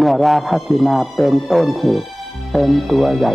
เมื่อราคะกินาเป็นต้นเหตุ เป็นตัวใหญ่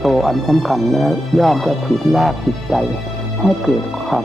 โตอันสำคัญแล้วย่อมจะฉุดลากจิตใจ ให้เกิดความ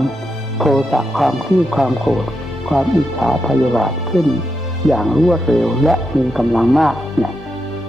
โทสะความขี้ความโกรธความอิจฉาพยาบาทขึ้น อย่างรวดเร็วและมีกำลังมากเนี่ย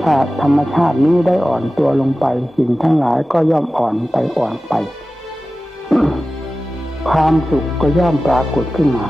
ถ้าธรรมชาตินี้ได้อ่อนตัวลงไปสิ่งทั้งหลายก็ย่อมอ่อนไปอ่อนไป ความสุขก็ย่อมปรากฏขึ้นมา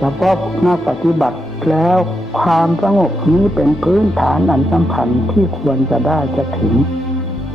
แล้วก็นักปฏิบัติแล้วความสงบนี้เป็นพื้นฐานอันสำคัญที่ควรจะได้จะถึง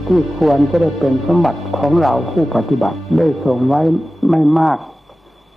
ที่ควรจะได้เป็นสมบัติของเราผู้ปฏิบัติได้ส่งไว้ไม่มาก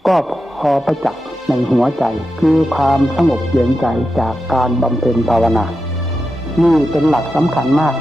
ก็พอประจักษ์ในหัวใจ คือความสงบเย็นใจจากการบำเพ็ญภาวนา นี่เป็นหลักสำคัญมาก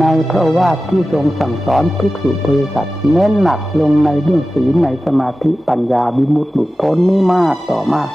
ในพระวาทที่ทรงสั่งสอนภิกษุบริษัทเน้นหนักลงในเรื่องศีลในสมาธิปัญญาวิมุตติหลุดพ้นนี่มากต่อมาก